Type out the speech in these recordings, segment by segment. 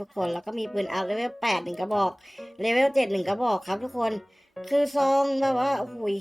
ทุกคนแล้วก็มีปืนอัพเลเวลแปดหนึ่งกระบอกเลเวลเจ็ดหนึ่งกระบอกครับทุกคนคือซองแบบว่าโอ้ย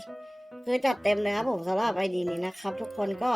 คือจัดเต็มเลยครับผมสำหรับไอดีนี้นะครับ ทุกคนก็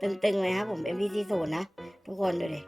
ตึงๆเลยครับผม MPC ศูนย์นะ ทุกคนดูดิ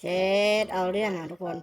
เช็ดเอาเรื่องนะทุกคน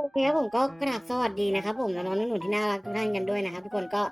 โอเคครับผมก็กราบสวัสดีนะครับผมน้องๆหนูๆที่น่ารักทุกท่านกันด้วยนะครับทุกคนก็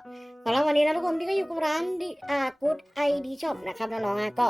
สำหรับวันนี้นะทุกคนพี่ก็อยู่กับร้านดิอากูดไอดีช็อปนะครับน้องๆอะก็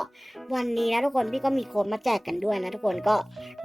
วันนี้นะทุกคนพี่ก็มีโค้ดมาแจกกันด้วยนะทุกคนก็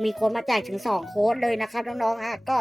มีโค้ดมาแจกถึง 2 โค้ดเลยนะครับน้องๆอะก็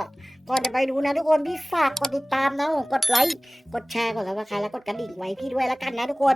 ก่อนจะไปดูนะทุกคนพี่ฝากกดติดตามนะผมกดไลค์กดแชร์กดซับสไครต์แล้วกดกระดิ่งไว้พี่ด้วยแล้วกันนะทุกคน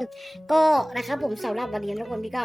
ก็นะครับผมสำหรับวันนี้นะทุกคนพี่ก็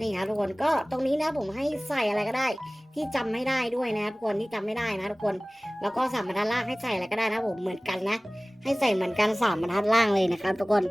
นี่ครับทุกคนก็ตรงนี้นะผมให้ใส่อะไรก็ได้ ที่จำไม่ได้ด้วยนะทุกคนที่จำไม่ได้นะทุกคนแล้วก็สามบรรทัดล่างให้ใส่อะไรก็ได้นะผมเหมือนกันนะ ให้ใส่เหมือนกันสามบรรทัดล่างเลยนะครับ ทุกคน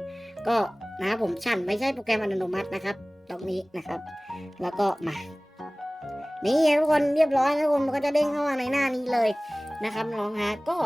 ก็นะครับผมฉันไม่ใช่โปรแกรมอัตโนมัตินะครับ ตรงนี้นะครับ แล้วก็มานี่ทุกคนเรียบร้อยนะทุกคนมันก็จะเด้งเข้ามาในหน้านี้เลยนะครับน้องฮะก็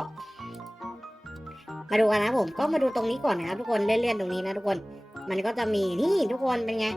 มาดูกันนะผมก็มาดูตรงนี้ก่อนนะครับ ทุกคนเลื่อนๆตรงนี้นะทุกคน มันก็จะมีนี่ทุกคนเป็นไง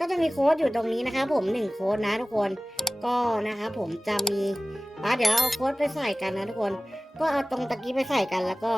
ก็จะมีโค้ดอยู่ตรงนี้นะครับผมหนึ่งโค้ดนะทุกคนก็นะครับผมจะมีอะเดี๋ยวเอาโค้ดไปใส่กันนะทุกคน ก็เอาตรงตะกี้ไปใส่กัน แล้วก็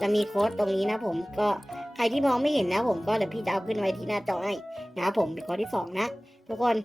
จะมีโค้ดตรงนี้นะผมก็ใครที่มองไม่เห็นนะผมก็เดี๋ยวพี่จะเอาขึ้นไว้ที่หน้าจอให้นะครับผมเป็นข้อที่สองนะ ทุกคน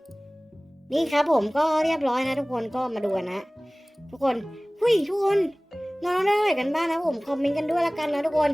นี่ครับผมก็เรียบร้อยนะทุกคนก็มาดูกันนะ ทุกคนหุยทุกคนน้องได้อะไรกันบ้างนะผมคอมเมนต์กันด้วยละกันนะทุกคน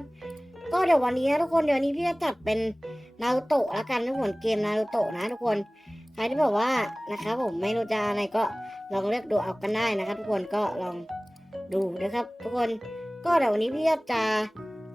ก็เดี๋ยววันนี้นะทุกคนเดี๋ยวนี้พี่จะจัดเป็น นารูโตะละกันทุกคนเกมนารูโตะนะทุกคนใครที่บอกว่านะครับผมไม่รู้จะอะไรก็ลองเลือกดูเอากันได้นะครับ ทุกคนก็ลองดูนะครับ ทุกคนก็เดี๋ยววันนี้พี่จะ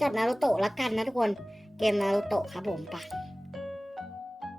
จัดนารูโตะละกันนะทุกคนเกมนารูโตะครับผมปะ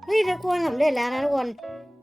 เฮ้ยทุกคนสำเร็จแล้วนะทุกคน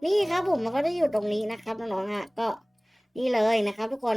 นี่ครับผมมันก็ได้อยู่ตรงนี้นะครับน้องๆฮะก็นี่เลยนะครับ ทุกคน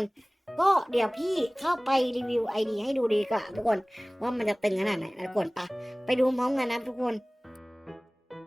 ก็เดี๋ยวพี่เข้าไปรีวิวไอดีให้ดูดีกว่าทุกคนว่ามันจะตึงขนาดไหนนะทุกคนปะไปดูพร้อมกันนะทุกคน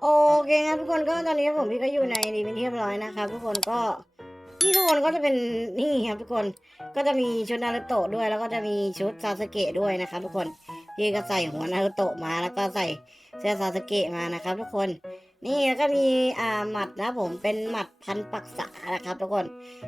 โอเคครับทุกคนก็ตอนนี้ผมพี่ก็อยู่ในรีวิวเรียบร้อยนะครับทุกคนก็นี่ทุกคนก็จะเป็นนี่ครับทุกคนก็จะมีชุดนารุโตะด้วย แล้วก็จะมีชุดซาสเกะด้วยนะครับทุกคนพี่ก็ใส่หัวนารุโตะมา แล้วก็ใส่เสื้อซาสเกะมานะครับ ทุกคน นี่แล้วก็มีอ่าหมัดนะผมเป็นหมัดพันปักษานะครับ ทุกคน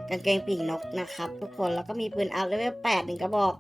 กางเกงปีกนกนะครับ ทุกคนแล้วก็มีปืนอัพเลเวลแปดหนึ่งกระบอก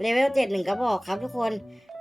เลเวลเจ็ดหนึ่งกระบอกครับ ทุกคน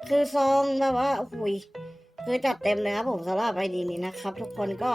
คือซองแบบว่าโอ้ย คือจัดเต็มเลยครับผมสำหรับไอดีนี้นะครับ ทุกคนก็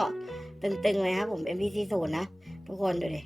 ตึงๆเลยครับผม MPC ศูนย์นะทุกคนดูดิ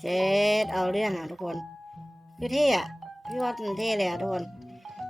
เช็ดเอาเรื่องอะทุกคนคือเท่อะพี่ว่ามันเท่เลยอะทุกคน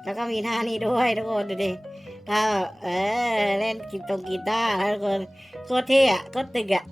แล้วก็มีท่านี้ด้วยทุกคนดูดิท่าเออเล่นกีตงกีตาร์ทุกคนโคตรเท่อะโคตรตึงอะ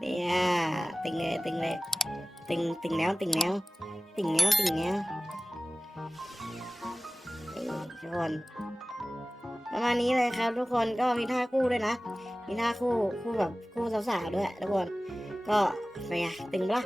เนี่ยตึงเลยตึงเลยตึงตึงแล้วตึงแล้วตึงแล้วตึงแล้วทุกคน ประมาณนี้เลยครับ ทุกคนก็มีท่าคู่ด้วยนะ มีท่าคู่คู่แบบคู่สาวๆด้วยทุกคน ก็เป็นไงตึงปะล่ะ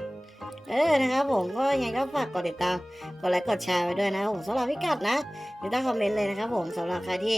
เออนะครับผมก็ยังไงก็ฝากกดติดตามกดไลค์กดแชร์ไว้ด้วยนะผมสำหรับพิกัดนะอยู่ใต้คอมเมนต์เลยนะครับผมสำหรับใครที่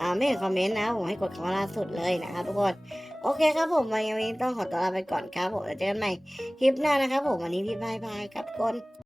อ่าไม่เห็นคอมเมนต์นะผมให้กดคำว่าล่าสุดเลยนะครับทุกคนโอเคครับผมวันนี้ต้องขอตัวลาไปก่อนครับผมเจอกันใหม่คลิปหน้านะครับผมวันนี้พี่บายบายครับทุกคน